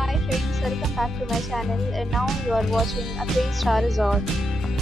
Hi friends, welcome back to my channel and now you are watching a 3-star resort.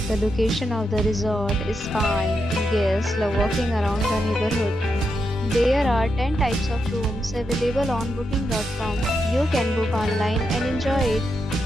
The location of the resort is fine guests love walking around the neighborhood. There are 10 types of rooms available on booking.com. You can book online and enjoy it.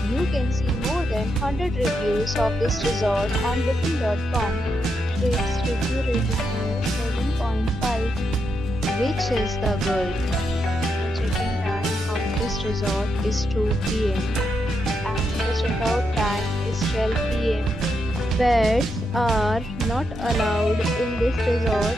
You can see more than 100 reviews of this resort on booking.com. Its review rating is 7.5 which is the good resort is 2 pm and the checkout time is 12 pm. Pets are not allowed in this resort.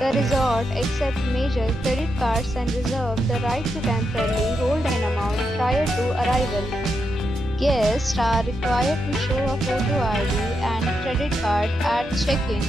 The resort accepts major credit cards and reserves the right to temporarily hold an amount prior to arrival. Guests are required to show a photo ID and credit card at check-in.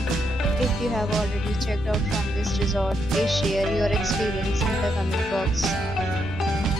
If you have already checked out from this resort, please share your experience in the comment box.